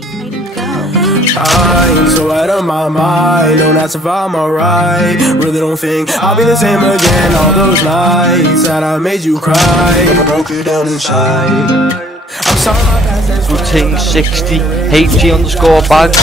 I am so out of my mind, don't ask if I'm alright. Really don't think I'll be the same again All those nights that I made you cry. I broke you down inside. I'm sorry. My past Routine 60, HG underscore Baggz,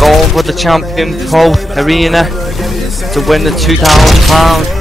going for the champion pro arena to win the £2,000.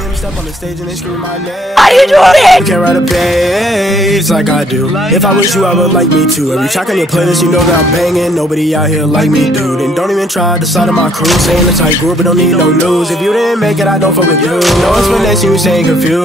Are you doing it? You can't write a page like I do. If I was you, I would like me too. Every track on your playlist, you know that I'm banging. Nobody out here like me, dude. And don't even try to side of my crew. Saying the tight group, but don't need no news. If you didn't make it, I don't fuck with you. No explanation, you saying confused.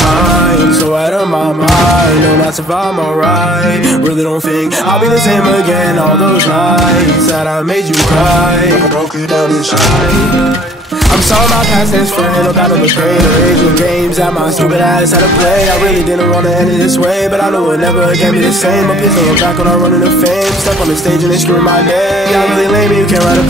I'm so out of my mind. Don't if I'm alright. Really don't think I'll be the same again. All those nights that I made you cry. I broke you down inside. I'm sorry my past is friend about the pain Original games. That my stupid ass had to play I really didn't want to end it this way. But I know it never again be the same. My pistol on back when I run into fame. Step on the stage and they scream my name. I really lame you can't write a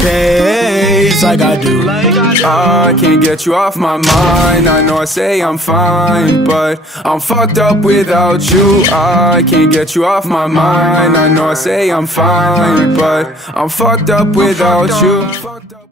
page like I do. I can't get you off my mind. I know I say I'm fine But I'm fucked up without you. I can't get you off my mind. I know I say I'm fine But I'm fucked up without you